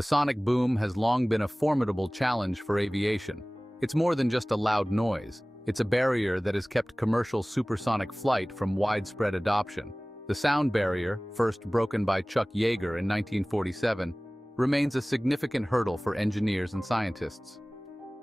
The sonic boom has long been a formidable challenge for aviation. It's more than just a loud noise. It's a barrier that has kept commercial supersonic flight from widespread adoption. The sound barrier, first broken by Chuck Yeager in 1947, remains a significant hurdle for engineers and scientists.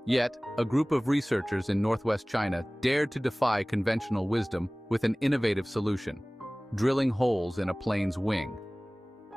Yet, a group of researchers in northwest China dared to defy conventional wisdom with an innovative solution, drilling holes in a plane's wing.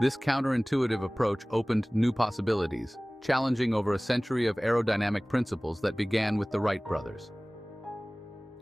This counterintuitive approach opened new possibilities, challenging over a century of aerodynamic principles that began with the Wright brothers.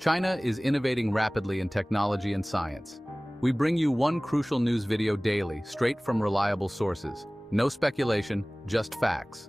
China is innovating rapidly in technology and science. We bring you one crucial news video daily, straight from reliable sources. No speculation, just facts.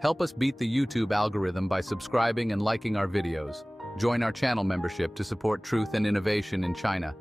Help us beat the YouTube algorithm by subscribing and liking our videos. Join our channel membership to support truth and innovation in China.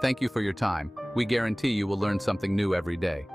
Thank you for your time. We guarantee you will learn something new every day.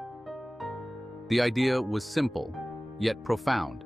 The idea was simple, yet profound.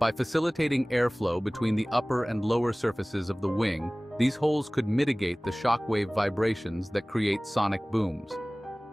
By facilitating airflow between the upper and lower surfaces of the wing, these holes could mitigate the shockwave vibrations that create sonic booms.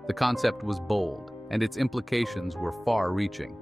The concept was bold, and its implications were far-reaching.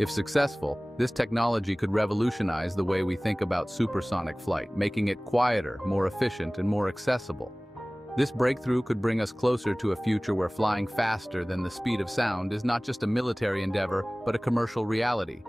If successful, this technology could revolutionize the way we think about supersonic flight, making it quieter, more efficient, and more accessible. This breakthrough could bring us closer to a future where flying faster than the speed of sound is not just a military endeavor, but a commercial reality.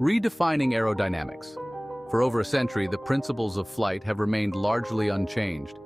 Redefining aerodynamics. For over a century, the principles of flight have remained largely unchanged.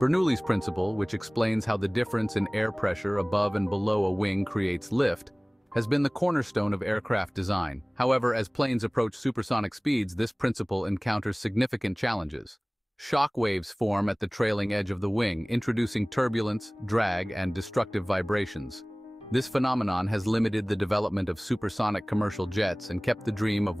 Bernoulli's principle, which explains how the difference in air pressure above and below a wing creates lift, has been the cornerstone of aircraft design. However, as planes approach supersonic speeds, this principle encounters significant challenges. Shock waves form at the trailing edge of the wing, introducing turbulence, drag, and destructive vibrations. This phenomenon has limited the development of supersonic commercial jets and kept the dream of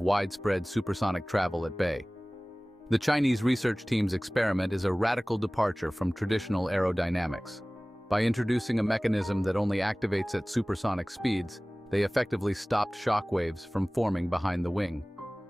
widespread supersonic travel at bay. The Chinese research team's experiment is a radical departure from traditional aerodynamics. By introducing a mechanism that only activates at supersonic speeds, they effectively stopped shock waves from forming behind the wing.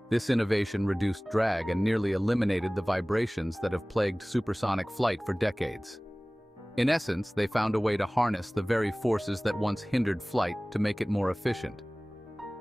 This innovation reduced drag and nearly eliminated the vibrations that have plagued supersonic flight for decades. In essence, they found a way to harness the very forces that once hindered flight to make it more efficient.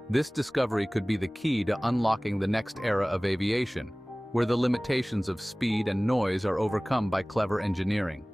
This discovery could be the key to unlocking the next era of aviation, where the limitations of speed and noise are overcome by clever engineering.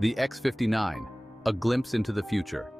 The X-59, a glimpse into the future.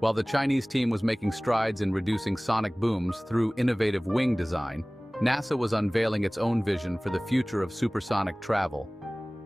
While the Chinese team was making strides in reducing sonic booms through innovative wing design, NASA was unveiling its own vision for the future of supersonic travel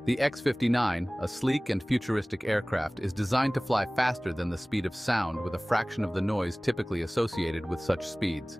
the X-59, a sleek and futuristic aircraft, is designed to fly faster than the speed of sound with a fraction of the noise typically associated with such speeds.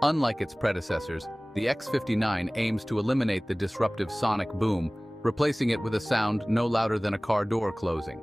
Unlike its predecessors, the X-59 aims to eliminate the disruptive sonic boom, replacing it with a sound no louder than a car door closing.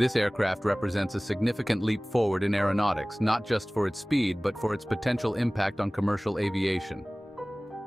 This aircraft represents a significant leap forward in aeronautics, not just for its speed but for its potential impact on commercial aviation.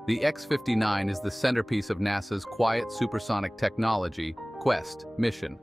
The X-59 is the centerpiece of NASA's Quiet Supersonic Technology, QueSST, mission,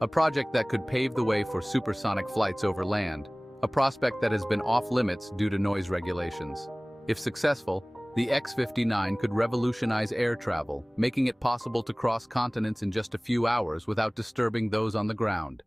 a project that could pave the way for supersonic flights over land, a prospect that has been off-limits due to noise regulations. If successful, the X-59 could revolutionize air travel, making it possible to cross continents in just a few hours without disturbing those on the ground.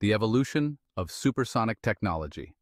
The evolution of supersonic technology.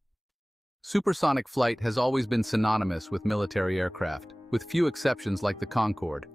Supersonic flight has always been synonymous with military aircraft, with few exceptions like the Concorde.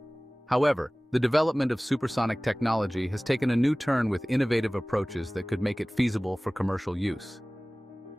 However, the development of supersonic technology has taken a new turn with innovative approaches that could make it feasible for commercial use.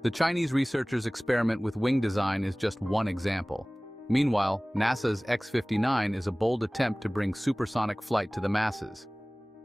The Chinese researchers' experiment with wing design is just one example. Meanwhile, NASA's X-59 is a bold attempt to bring supersonic flight to the masses.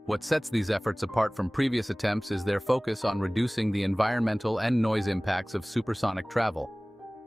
What sets these efforts apart from previous attempts is their focus on reducing the environmental and noise impacts of supersonic travel.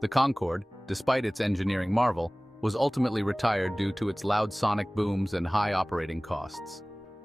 The Concorde, despite its engineering marvel, was ultimately retired due to its loud sonic booms and high operating costs.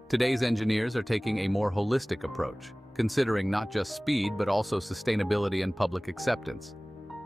Today's engineers are taking a more holistic approach, considering not just speed but also sustainability and public acceptance.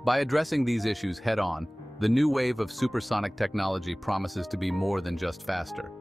By addressing these issues head-on, the new wave of supersonic technology promises to be more than just faster.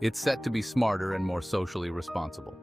It's set to be smarter and more socially responsible.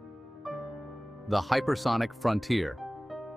The hypersonic frontier.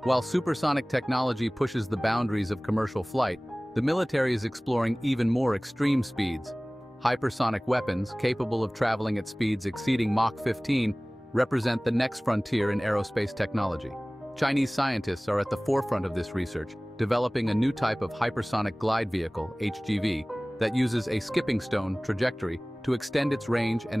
While supersonic technology pushes the boundaries of commercial flight, the military is exploring even more extreme speeds. Hypersonic weapons, capable of traveling at speeds exceeding Mach 15, represent the next frontier in aerospace technology. Chinese scientists are at the forefront of this research, developing a new type of hypersonic glide vehicle, HGV, that uses a skipping stone trajectory to extend its range and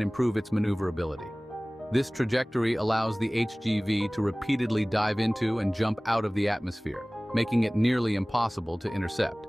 improve its maneuverability. This trajectory allows the HGV to repeatedly dive into and jump out of the atmosphere, making it nearly impossible to intercept.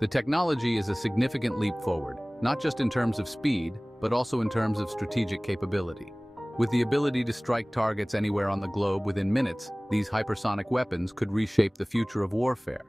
The technology is a significant leap forward, not just in terms of speed, but also in terms of strategic capability. With the ability to strike targets anywhere on the globe within minutes, these hypersonic weapons could reshape the future of warfare.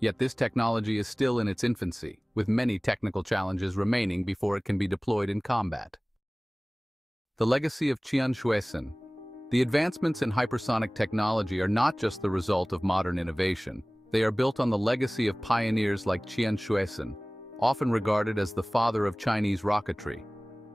Yet this technology is still in its infancy, with many technical challenges remaining before it can be deployed in combat. The legacy of Qian Xuesen. The advancements in hypersonic technology are not just the result of modern innovation, they are built on the legacy of pioneers like Qian Xuesen, often regarded as the father of Chinese rocketry.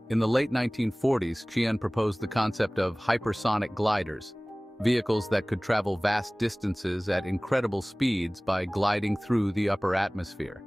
In the late 1940s, Qian proposed the concept of hypersonic gliders, vehicles that could travel vast distances at incredible speeds by gliding through the upper atmosphere.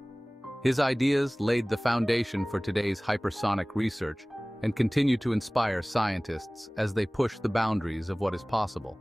His ideas laid the foundation for today's hypersonic research and continue to inspire scientists as they push the boundaries of what is possible.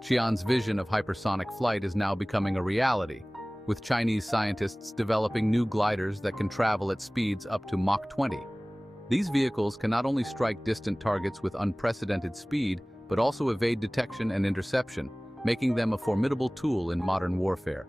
Qian's vision of hypersonic flight is now becoming a reality, with Chinese scientists developing new gliders that can travel at speeds up to Mach 20. These vehicles can not only strike distant targets with unprecedented speed, but also evade detection and interception, making them a formidable tool in modern warfare.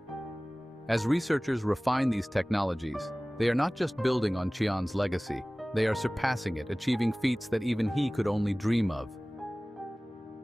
As researchers refine these technologies, they are not just building on Qian's legacy, they are surpassing it, achieving feats that even he could only dream of.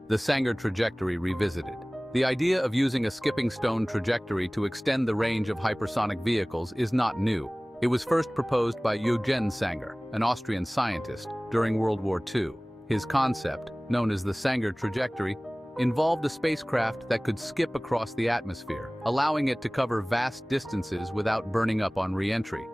The Sänger trajectory revisited. The idea of using a skipping stone trajectory to extend the range of hypersonic vehicles is not new. It was first proposed by Eugen Sänger, an Austrian scientist, during World War II. His concept, known as the Sänger trajectory, involved a spacecraft that could skip across the atmosphere, allowing it to cover vast distances without burning up on re-entry.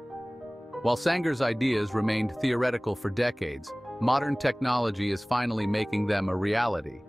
While Sänger's ideas remained theoretical for decades, modern technology is finally making them a reality.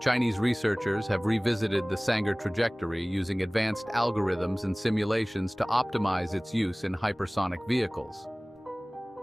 Chinese researchers have revisited the Sänger trajectory using advanced algorithms and simulations to optimize its use in hypersonic vehicles.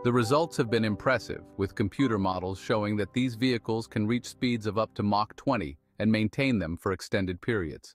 The results have been impressive, with computer models showing that these vehicles can reach speeds of up to Mach 20 and maintain them for extended periods.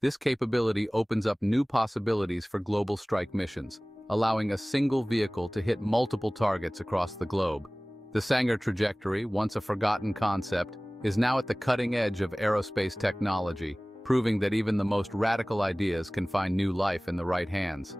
This capability opens up new possibilities for global strike missions, allowing a single vehicle to hit multiple targets across the globe. The Sänger trajectory, once a forgotten concept, is now at the cutting edge of aerospace technology, proving that even the most radical ideas can find new life in the right hands.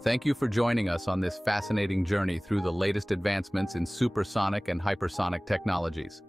Thank you for joining us on this fascinating journey through the latest advancements in supersonic and hypersonic technologies.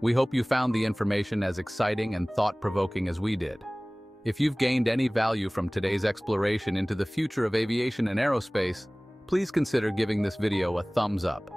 We hope you found the information as exciting and thought-provoking as we did. If you've gained any value from today's exploration into the future of aviation and aerospace, please consider giving this video a thumbs up.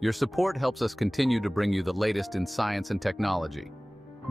Your support helps us continue to bring you the latest in science and technology.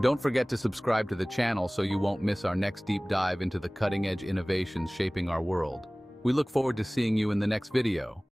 Don't forget to subscribe to the channel so you won't miss our next deep dive into the cutting-edge innovations shaping our world. We look forward to seeing you in the next video.